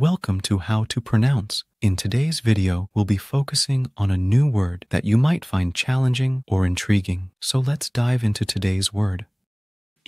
Welcome to How to Pronounce. In today's video, we'll be focusing on a new word that you might find challenging or intriguing. So let's dive into today's word.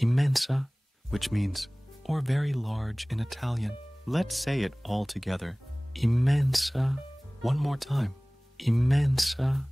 Immensa, which means or very large in Italian. Let's say it all together. Immensa. One more time. Immensa.